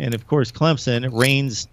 and of course Clemson reigns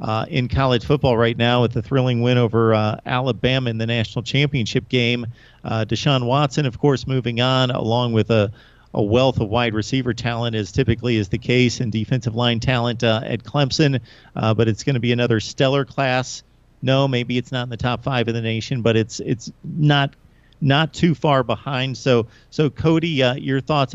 uh, in college football right now with the thrilling win over uh, Alabama in the national championship game. Uh, Deshaun Watson, of course, moving on along with a, a wealth of wide receiver talent, as typically is the case, and defensive line talent uh, at Clemson. Uh, but it's going to be another stellar class. No, maybe it's not in the top five of the nation, but it's it's not not too far behind. So, so Cody, uh, your thoughts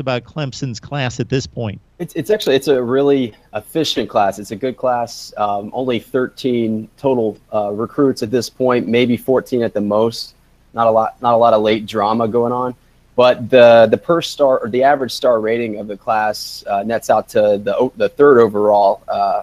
about Clemson's class at this point? It's, it's actually it's a really efficient class. It's a good class. Um, only 13 total uh, recruits at this point, maybe 14 at the most. Not a lot, not a lot of late drama going on. But the the per star or the average star rating of the class uh, nets out to the the third overall, uh,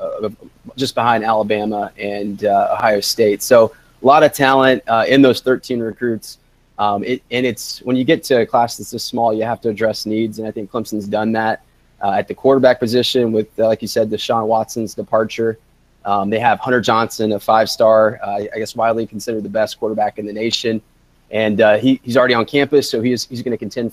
uh, just behind Alabama and uh, Ohio State. So a lot of talent in those 13 recruits. Um, it, and it's when you get to a class that's this small, you have to address needs, and I think Clemson's done that uh, at the quarterback position with, uh, like you said, Deshaun Watson's departure. Um, they have Hunter Johnson, a five-star, uh, I guess widely considered the best quarterback in the nation, and uh, he, he's already on campus, so he's he's going to contend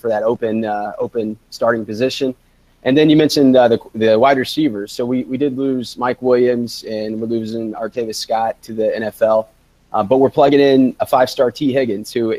for that open uh, open starting position. And then you mentioned uh, the, the wide receivers. So we, we did lose Mike Williams, and we're losing Artavis Scott to the NFL. but we're plugging in a five-star Tee Higgins, who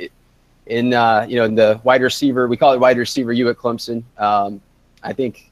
in uh, you know in the wide receiver. We call it wide receiver U at Clemson. Um, I think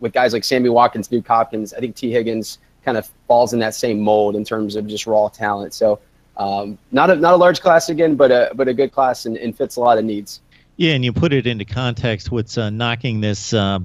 with guys like Sammy Watkins, Nuk Hopkins, I think Tee Higgins kind of falls in that same mold in terms of just raw talent. So um, not a not a large class again, but a but a good class and, and fits a lot of needs. Yeah, and you put it into context. What's uh, knocking this uh,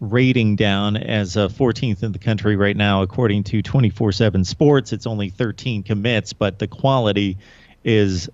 rating down as uh, 14th in the country right now, according to 24/7 Sports. It's only 13 commits, but the quality is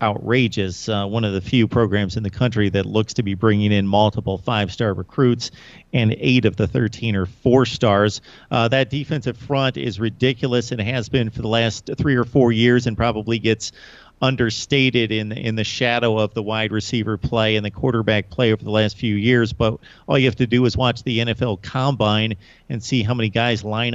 outrageous. Uh, one of the few programs in the country that looks to be bringing in multiple five star recruits, and eight of the 13 are four stars. Uh, that defensive front is ridiculous and has been for the last three or four years, and probably gets understated in in the shadow of the wide receiver play and the quarterback play over the last few years. But all you have to do is watch the NFL Combine and see how many guys line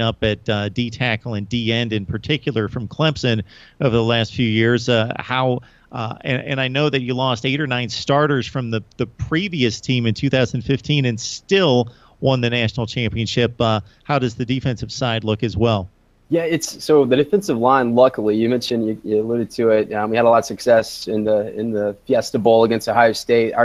up at uh, D tackle and D end in particular from Clemson over the last few years. Uh, how uh, and, and, I know that you lost eight or nine starters from the, the previous team in 2015 and still won the national championship. Uh, how does the defensive side look as well? Yeah, it's so the defensive line. Luckily, you mentioned you, you alluded to it. Um, we had a lot of success in the in the Fiesta Bowl against Ohio State. Our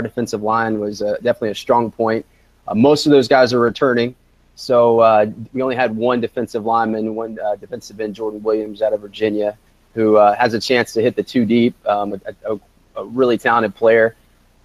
defensive line was uh, definitely a strong point. Uh, most of those guys are returning, so uh, we only had one defensive lineman, one defensive end, Jordan Williams out of Virginia who uh, has a chance to hit the two deep, um, a, a, a, really talented player.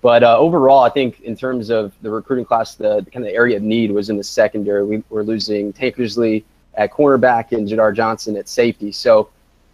But uh, overall, I think in terms of the recruiting class, the, the, kind of area of need was in the secondary. We were losing Tankersley at cornerback and Jadar Johnson at safety. So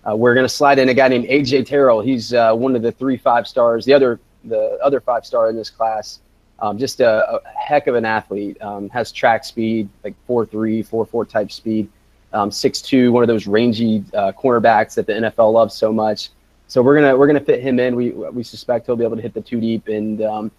uh, we're going to slide in a guy named AJ Terrell. He's uh, one of the three five stars. The other the other five star in this class. Um, just a, a, heck of an athlete. Um, has track speed, like four three, four four type speed um, 6'2", one of those rangy uh, cornerbacks that the NFL loves so much. So we're gonna we're gonna fit him in. We we suspect he'll be able to hit the two deep and um,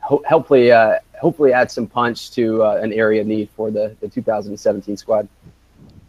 ho- hopefully uh, hopefully add some punch to uh, an area of need for the, the 2017 squad.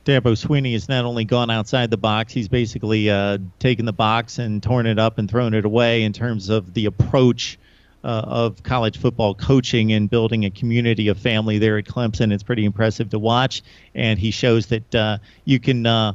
Dabo Swinney has not only gone outside the box, he's basically uh, taken the box and torn it up and thrown it away in terms of the approach uh, of college football coaching and building a community of family there at Clemson. It's pretty impressive to watch, and he shows that uh, you can uh,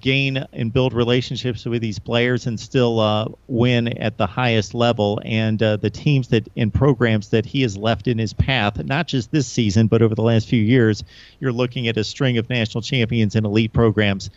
gain and build relationships with these players and still uh, win at the highest level. And uh, the teams that and programs that he has left in his path, not just this season, but over the last few years, you're looking at a string of national champions and elite programs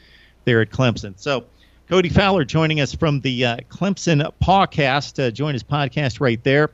there at Clemson. So. Cody Fowler joining us from the uh, Clemson Pawcast. Uh, join his podcast right there.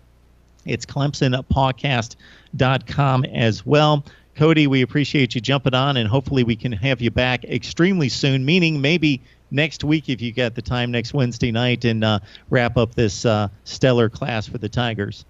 It's clemsonpawcast.com as well. Cody, we appreciate you jumping on, and hopefully we can have you back extremely soon, meaning maybe next week if you get the time next Wednesday night and uh, wrap up this uh, stellar class for the Tigers.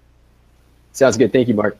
Sounds good. Thank you, Mark.